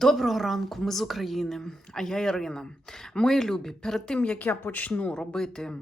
Доброго ранку, ми з України, а я Ірина. Мої любі, перед тим як я почну робити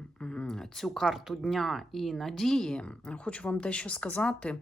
цю карту дня і надії, хочу вам дещо сказати.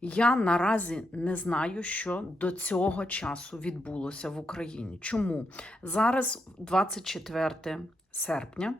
Я наразі не знаю, що до цього часу відбулося в Україні. Чому? Зараз 24 серпня,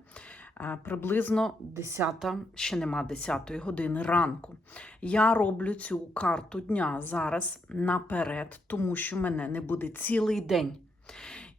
приблизно 10, ще нема 10 години ранку. Я роблю цю карту дня зараз наперед, тому що мене не буде цілий день.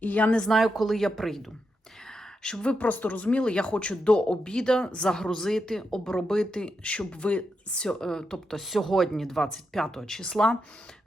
І я не знаю, коли я прийду. Щоб ви просто розуміли, я хочу до обіда загрузити, обробити, щоб ви е, тобто сьогодні, 25 числа,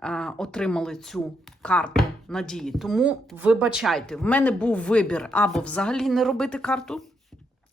е, отримали цю карту надії. Тому вибачайте, в мене був вибір або взагалі не робити карту,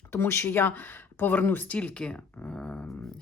тому що я повернусь тільки е,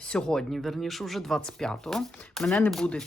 сьогодні, верніше, вже 25-го. Мене не буде.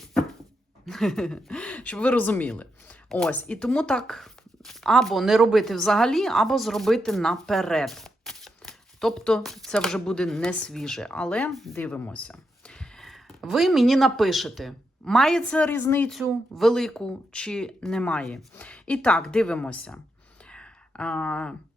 Щоб ви розуміли. Ось, і тому так або не робити взагалі, або зробити наперед. Тобто, це вже буде не свіже, але дивимося. Ви мені напишете, має це різницю велику чи немає. І так, дивимося.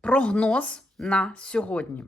Прогноз на сьогодні.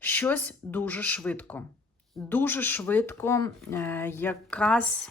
Щось дуже швидко. Дуже швидко е, якась,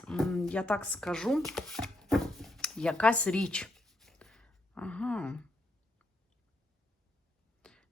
я так скажу, якась річ. Ага.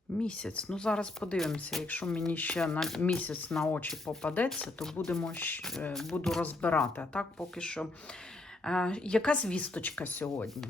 Місяць. Ну, зараз подивимося. Якщо мені ще на місяць на очі попадеться, то будемо, е, буду розбирати. А так поки що. Е, якась вісточка сьогодні.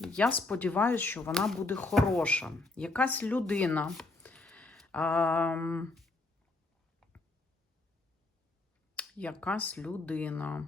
Я сподіваюся, що вона буде хороша. Якась людина. ем, якась людина.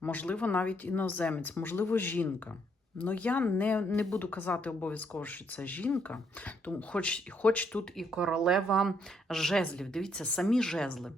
Можливо, навіть іноземець, можливо, жінка. Ну, я не, не буду казати обов'язково, що це жінка, тому хоч, хоч тут і королева жезлів. Дивіться, самі жезли.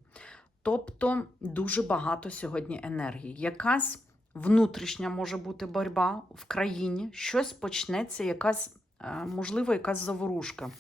Тобто дуже багато сьогодні енергії. Якась внутрішня може бути боротьба в країні, щось почнеться, якась, е, можливо, якась заворушка.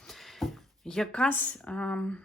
Якась, ем,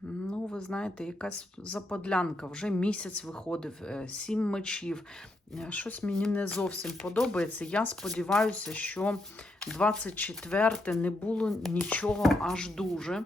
ну, ви знаєте, якась заподлянка. Вже місяць виходив, е, сім мечів. Е, Щось мені не зовсім подобається. Я сподіваюся, що 24 не було нічого аж дуже.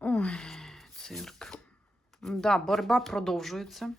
Ой, цирк. Да, боротьба продовжується.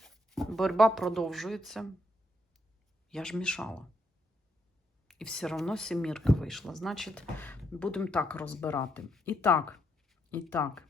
Боротьба продовжується. Я ж мішала. І все одно сімірка вийшла. Значить, будемо так розбирати. І так, і так.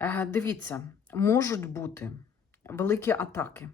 Е, Дивіться, можуть бути великі атаки.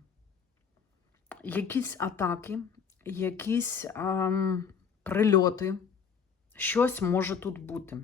Якісь атаки, якісь ем, прильоти. Щось може тут бути.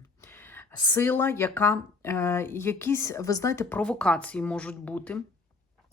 Сила, яка, е, якісь, ви знаєте, провокації можуть бути.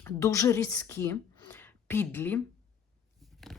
Дуже різкі, підлі.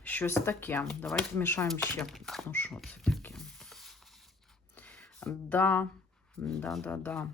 Щось таке. Давайте мішаємо ще. Ну, що це таке? Да, да, да, да.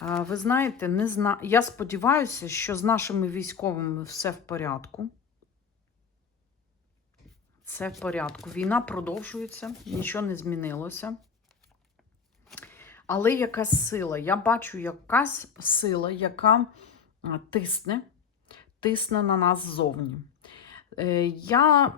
Ви знаєте, не зна... я сподіваюся, що з нашими військовими все в порядку. Все в порядку. Війна продовжується, нічого не змінилося. Але якась сила. Я бачу якась сила, яка тисне, тисне на нас ззовні. Е, Я,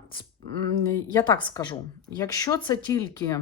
я так скажу: якщо це тільки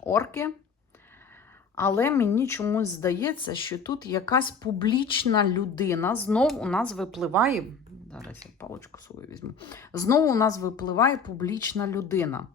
орки, але мені чомусь здається, що тут якась публічна людина знов у нас випливає. Зараз я паличку свою візьму. Знову у нас випливає публічна людина.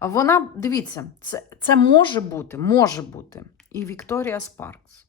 Вона, дивіться, це, це може бути, може бути. І Вікторія Спаркс.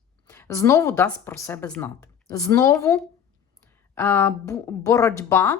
Знову дасть про себе знати. Знову боротьба.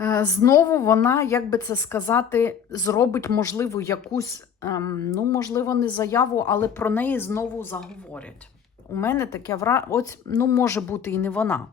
Е, Знову вона, як би це сказати, зробить, можливо, якусь, ем, ну, можливо, не заяву, але про неї знову заговорять. У мене таке вра... Ну, може бути і не вона.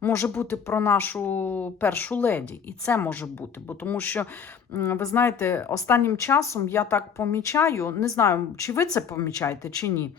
Може бути про нашу першу леді, і це може бути. Бо тому що, ви знаєте, останнім часом я так помічаю, не знаю, чи ви це помічаєте, чи ні.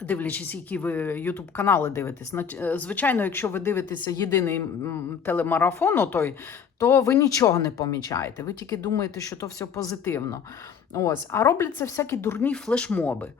Дивлячись, які ви Ютуб канали дивитесь. Е, Звичайно, якщо ви дивитеся єдиний телемарафон, отой, то ви нічого не помічаєте. Ви тільки думаєте, що то все позитивно. Ось. А робляться всякі дурні флешмоби.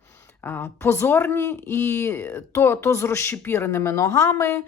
Позорні і то, то з розщепіреними ногами, е,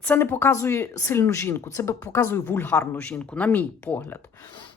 це не показує сильну жінку, це показує вульгарну жінку, на мій погляд.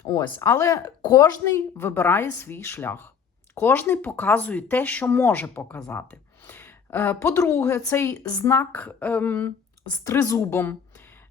Ось, але кожний вибирає свій шлях. Кожний показує те, що може показати. Е, По-друге, цей знак ем, з тризубом.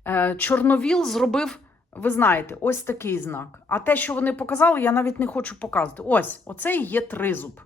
Е, Чорновіл зробив, ви знаєте, ось такий знак. А те, що вони показали, я навіть не хочу показувати. Ось, оце і є тризуб.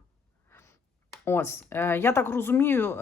Ось, е, я так розумію,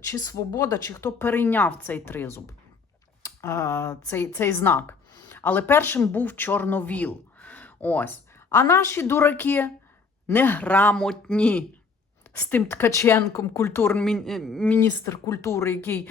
чи свобода, чи хто перейняв цей тризуб, цей, цей знак. Але першим був чорновіл. Ось. А наші дураки неграмотні. З тим Ткаченком, культур, міністр культури, який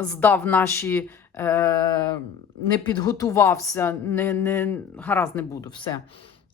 здав наші, е, не підготувався, не, не, гаразд не буду, все.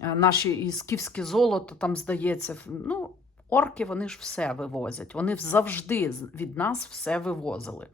Е, Наші і скіфське золото там здається. Ну, орки вони ж все вивозять. Вони завжди від нас все вивозили.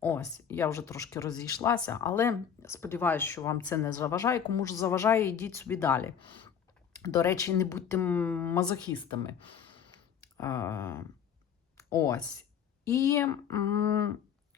Ось, я вже трошки розійшлася, але сподіваюся, що вам це не заважає. Кому ж заважає, йдіть собі далі. До речі, не будьте мазохістами. Ось. І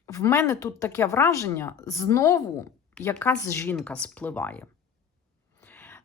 в мене тут таке враження: знову якась жінка спливає.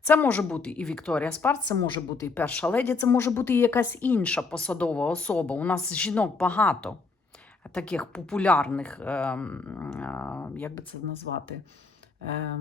Це може бути і Вікторія Спарц, це може бути і перша леді, це може бути і якась інша посадова особа. У нас жінок багато таких популярних, е, е, як би це назвати, е,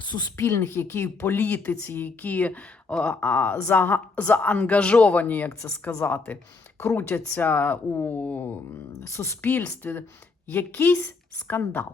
суспільних, які в політиці, які е, а, за, заангажовані, як це сказати, крутяться у суспільстві. Якийсь скандал.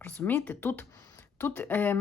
Розумієте? Тут, тут е,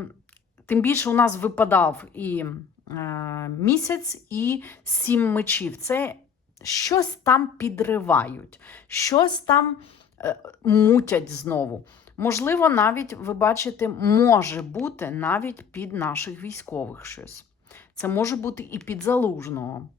тим більше у нас випадав і е, місяць, і сім мечів. Це щось там підривають, щось там е, мутять знову. Можливо, навіть, ви бачите, може бути навіть під наших військових щось. Це може бути і під залужного.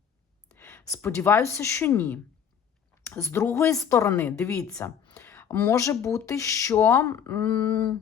Сподіваюся, що ні. З другої сторони, дивіться, може бути, що м,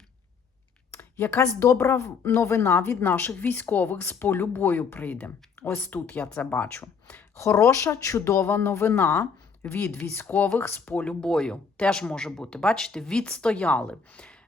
якась добра новина від наших військових з полю бою прийде. Ось тут я це бачу. Хороша, чудова новина від військових з полю бою. Теж може бути. Бачите, відстояли,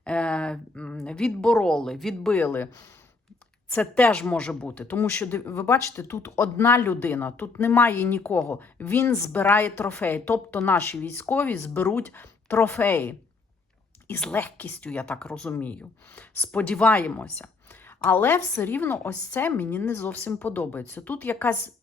е, відбороли, відбили. Це теж може бути, тому що ви бачите, тут одна людина, тут немає нікого. Він збирає трофеї. Тобто наші військові зберуть трофеї. І з легкістю, я так розумію. Сподіваємося. Але все рівно ось це мені не зовсім подобається. Тут якась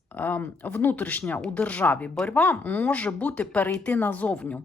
внутрішня у державі боротьба може бути перейти назовню.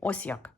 Ось як.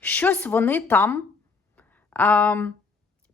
Щось вони там ем,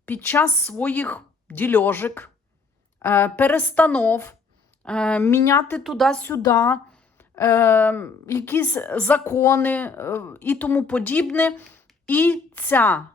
під час своїх дільожик, е, перестанов, е, міняти туди-сюди, е, якісь закони і тому подібне. І ця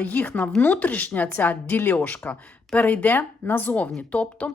їхня внутрішня ця дільошка перейде назовні. Тобто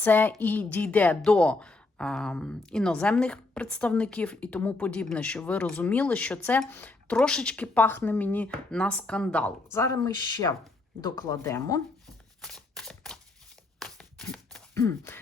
це і дійде до іноземних представників і тому подібне, щоб ви розуміли, що це трошечки пахне мені на скандал. Зараз ми ще докладемо.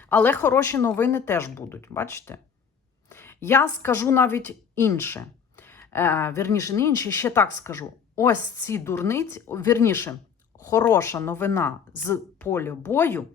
Але хороші новини теж будуть, бачите? Я скажу навіть інше. Е, вірніше, не інше, ще так скажу. Ось ці дурниці, вірніше, хороша новина з поля бою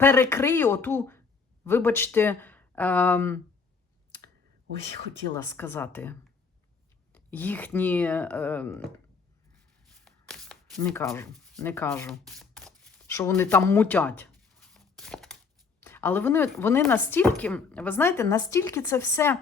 перекриє оту, вибачте, ем, ой, хотіла сказати, їхні. Ем, не кажу, не кажу, що вони там мутять. Але вони, вони настільки, ви знаєте, настільки це все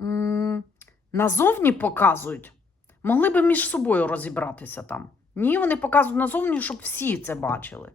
м, назовні показують, могли би між собою розібратися там. Ні, вони показують назовні, щоб всі це бачили.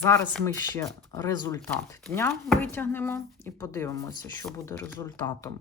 Зараз ми ще результат дня витягнемо і подивимося, що буде результатом.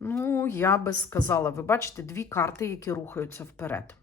Ну, я би сказала, ви бачите дві карти, які рухаються вперед.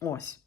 Ось.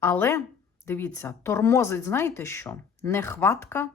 Але, дивіться, тормозить, знаєте що? Нехватка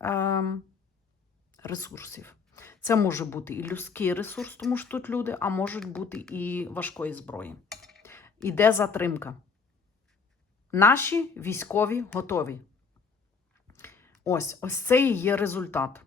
ем, ресурсів. Це може бути і людський ресурс, тому що тут люди, а можуть бути і важкої зброї. Іде затримка. Наші військові готові. Ось, ось це і є результат.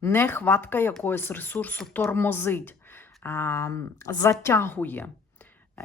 Нехватка якогось ресурсу тормозить, а, затягує,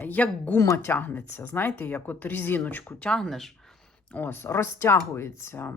як гума тягнеться. Знаєте, як от різіночку тягнеш, ось, розтягується.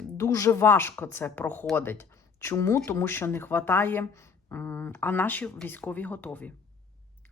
Дуже важко це проходить. Чому? Тому що не вистачає, а наші військові готові.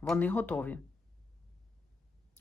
Вони готові.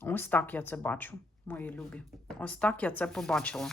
Ось так я це бачу, мої любі. Ось так я це побачила.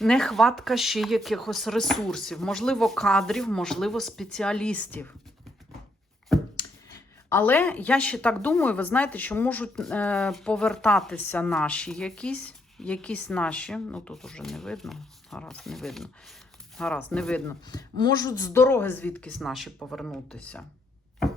Нехватка ще якихось ресурсів, можливо, кадрів, можливо, спеціалістів. Але я ще так думаю, ви знаєте, що можуть е, повертатися наші якісь, якісь наші, ну тут уже не видно, гаразд, не видно. Гаразд, не видно. Можуть з дороги звідкись наші повернутися.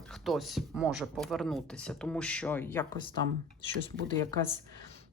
Хтось може повернутися, тому що якось там щось буде якась,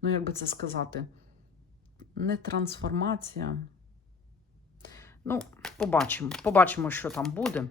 ну як би це сказати, не трансформація. Ну, побачимо. Побачимо, що там буде.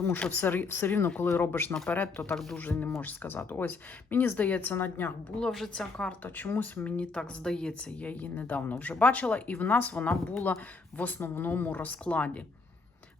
Тому що все, все рівно, коли робиш наперед, то так дуже не можеш сказати. Ось, мені здається, на днях була вже ця карта. Чомусь мені так здається, я її недавно вже бачила, і в нас вона була в основному розкладі.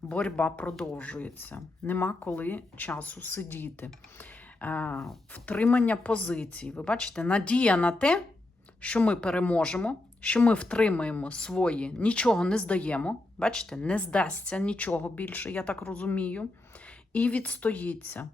Боротьба продовжується. Нема коли часу сидіти. Е, втримання позицій. Ви бачите, надія на те, що ми переможемо, що ми втримаємо свої, нічого не здаємо. Бачите, не здасться нічого більше, я так розумію. І відстоїться.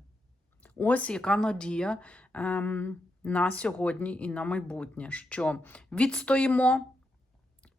Ось яка надія ем, на сьогодні і на майбутнє, що відстоїмо,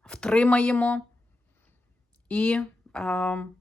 втримаємо і ем,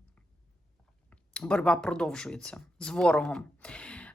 боротьба продовжується з ворогом.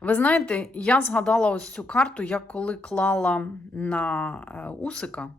Ви знаєте, я згадала ось цю карту, я коли клала на е, Усика,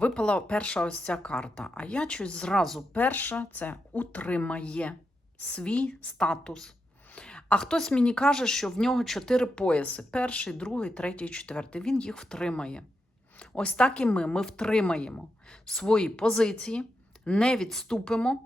випала перша ось ця карта. А я щось зразу перша це утримає свій статус. А хтось мені каже, що в нього чотири пояси: перший, другий, третій, четвертий. Він їх втримає. Ось так і ми. Ми втримаємо свої позиції, не відступимо.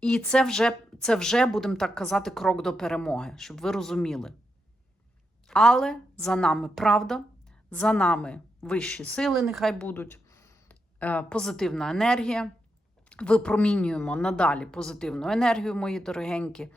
І це вже, це вже, будемо так казати, крок до перемоги, щоб ви розуміли. Але за нами правда, за нами вищі сили, нехай будуть, позитивна енергія. Випромінюємо надалі позитивну енергію, мої дорогенькі.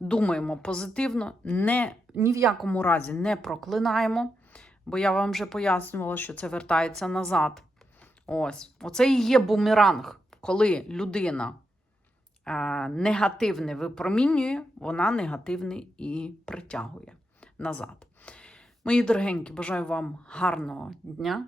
Думаємо позитивно, не, ні в якому разі не проклинаємо, бо я вам вже пояснювала, що це вертається назад. Ось. Оце і є бумеранг, коли людина е, негативне випромінює, вона негативне і притягує назад. Мої дорогенькі, бажаю вам гарного дня,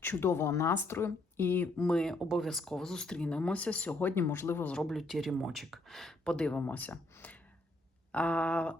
чудового настрою, і ми обов'язково зустрінемося. Сьогодні, можливо, зроблю тірімочок. Подивимося.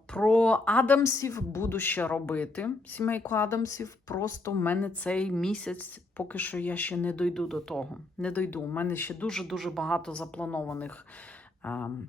Про Адамсів буду ще робити, сімейку Адамсів. Просто в мене цей місяць, поки що я ще не дойду до того. Не дойду. У мене ще дуже-дуже багато запланованих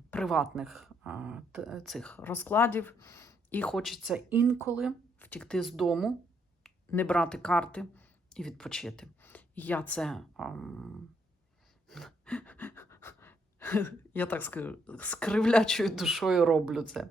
приватних цих розкладів. І хочеться інколи втікти з дому, не брати карти і відпочити. Я це. я так скажу, з кривлячою душою роблю це.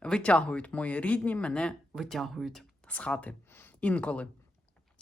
Витягують мої рідні, мене витягують з хати. Інколи.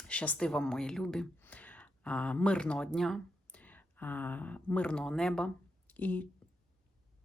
Щасти вам, мої любі, мирного дня, мирного неба і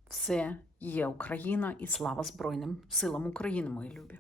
все є Україна і слава Збройним силам України, мої любі.